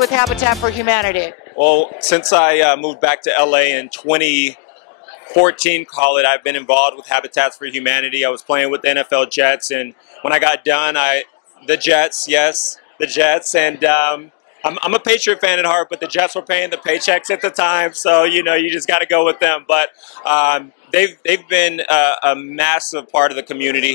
with Habitat for Humanity? Well, since I uh, moved back to LA in 2014, call it, I've been involved with Habitats for Humanity. I was playing with the NFL Jets, and when I got done, I the Jets, yes, the Jets, and um, I'm, I'm a Patriot fan at heart, but the Jets were paying the paychecks at the time, so you know you just got to go with them. But um, they've they've been a, a, massive part of the community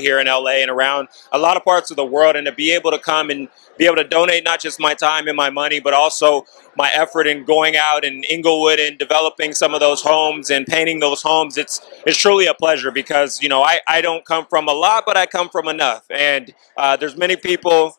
here in LA and around a lot of parts of the world, and to be able to come and be able to donate not just my time and my money, but also my effort in going out in Inglewood and developing some of those homes and painting those homes. It's it's truly a pleasure because you know I, I don't come from a lot, but I come from enough, and uh, there's many people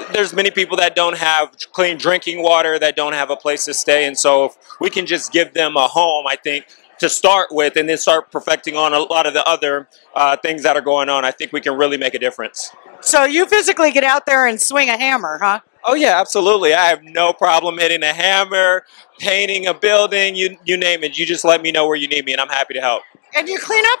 there's many people that don't have clean drinking water, that don't have a place to stay, and so if we can just give them a home, I think to start with, and then start perfecting on a lot of the other uh, things that are going on, I think we can really make a difference. So you physically get out there and swing a hammer, huh? Oh yeah, absolutely. I have no problem hitting a hammer, painting a building, you you name it. You just let me know where you need me, and I'm happy to help. And you clean up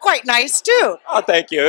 quite nice too. Oh, thank you.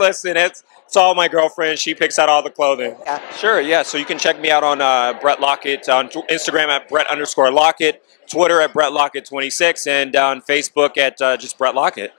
Listen, it's it's all my girlfriend. She picks out all the clothing. Yeah. Sure, yeah. So you can check me out on uh, Brett Lockett on Instagram at Brett underscore Lockett, Twitter at Brett Lockett 26, and on Facebook at uh, just Brett Lockett.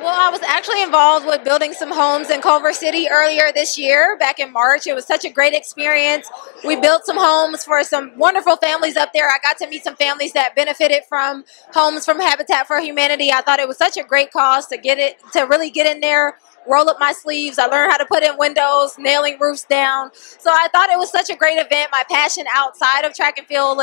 Well, I was actually involved with building some homes in Culver City earlier this year, back in March. It was such a great experience. We built some homes for some wonderful families up there. I got to meet some families that benefited from homes from Habitat for Humanity. I thought it was such a great cause to get it, to really get in there roll up my sleeves. I learned how to put in windows, nailing roofs down. So I thought it was such a great event. My passion outside of track and field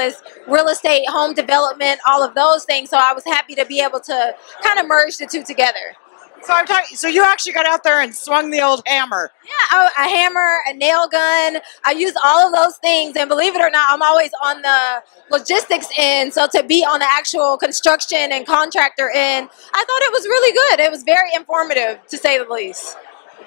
is real estate, home development, all of those things. So I was happy to be able to kind of merge the two together. So I'm talking. So you actually got out there and swung the old hammer. Yeah, a, a hammer, a nail gun. I use all of those things, and believe it or not, I'm always on the logistics end. So to be on the actual construction and contractor end, I thought it was really good. It was very informative, to say the least.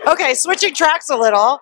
Okay, switching tracks a little.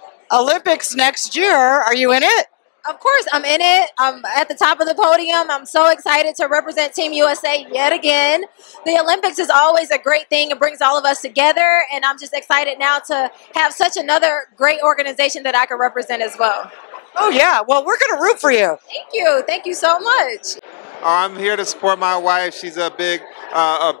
Olympics next year. Are you in it? Of course, I'm in it. I'm at the top of the podium. I'm so excited to represent Team USA yet again. The Olympics is always a great thing. It brings all of us together, and I'm just excited now to have such another great organization that I can represent as well. Oh, yeah. Well, we're going to root for you. Thank you. Thank you so much. I'm here to support my wife. She's a big uh, a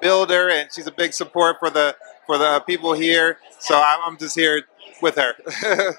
builder, and she's a big support for the for the people here. So I'm just here with her.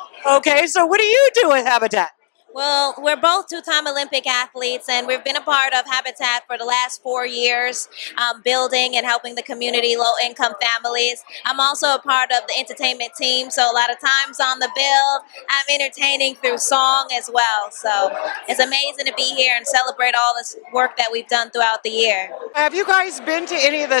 okay. So what do you do with Habitat? Well, we're both two-time Olympic athletes, and we've been a part of Habitat for the last four years, um, building and helping the community, low-income families. I'm also a part of the entertainment team, so a lot of times on the build, I'm entertaining through song as well. So it's amazing to be here and celebrate all this work that we've done throughout the year. Have you guys been to any of the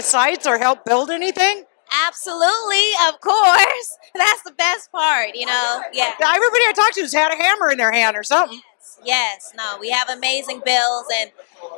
sites or helped build anything? Absolutely, of course. That's the best part, you know. Yeah. Everybody I talked to has had a hammer in their hand or something. Yes, yes. no, we have amazing bills, and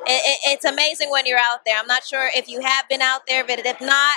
it, it, it's amazing when you're out there. I'm not sure if you have been out there, but if not,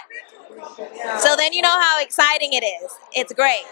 so then you know how exciting it is. It's great.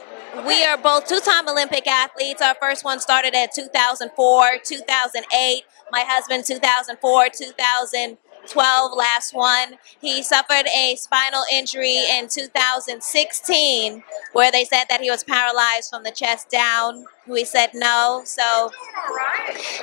We are both two-time Olympic athletes. Our first one started at 2004, 2008. My husband, 2004, 2000. 12 last one. He suffered a spinal injury in 2016 where they said that he was paralyzed from the chest down. We said no. So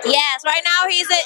yes, right now he's a,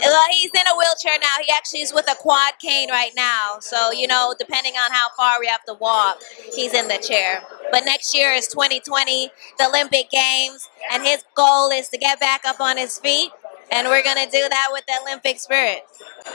well, he's in a wheelchair now. He actually is with a quad cane right now. So, you know, depending on how far we have to walk, he's in the chair. But next year is 2020, the Olympic Games, and his goal is to get back up on his feet and we're going to do that with the Olympic spirit.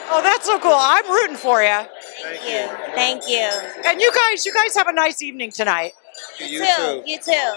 Oh, that's so cool. I'm rooting for you. Thank you. Thank you. And you guys, you guys have a nice evening tonight. You, you too. too. You too.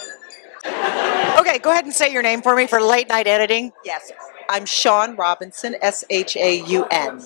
Okay, go ahead and say your name for me for late night editing. Yes. I'm Shaun Robinson, S H A U N.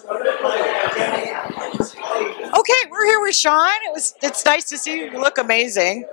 Okay, we're here with Shaun. It was it's nice to see you. You look amazing.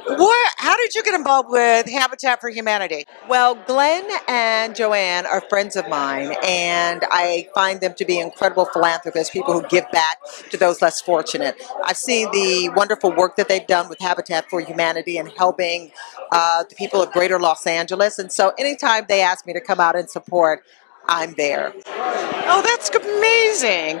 What? How did you get involved with Habitat for Humanity? Well, Glenn and Joanne are friends of mine, and I find them to be incredible philanthropists, people who give back to those less fortunate. I've seen the wonderful work that they've done with Habitat for Humanity and helping uh, the people of Greater Los Angeles. And so, anytime they ask me to come out and support, I'm there. Oh, that's amazing.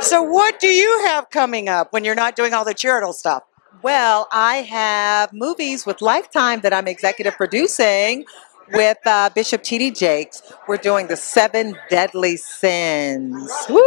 So, what do you have coming up when you're not doing all the charitable stuff? Well, I have movies with Lifetime that I'm executive producing. with uh, Bishop T.D. Jakes. We're doing the seven deadly sins. Woo!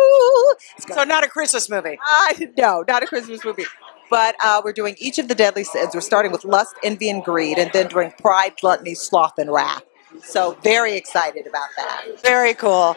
So not a Christmas movie. I no, not a Christmas movie. But uh, we're doing each of the deadly sins. We're starting with lust, envy, and greed, and then doing pride, gluttony, sloth, and wrath. So very excited about that. Very cool.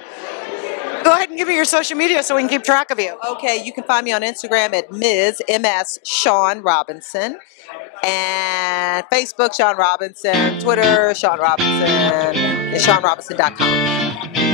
Go ahead and give me your social media so we can keep track of you. Okay, you can find me on Instagram at Ms. MS Shaun Robinson. And Facebook, Shaun Robinson. Twitter, Shaun Robinson. And ShaunRobinson.com.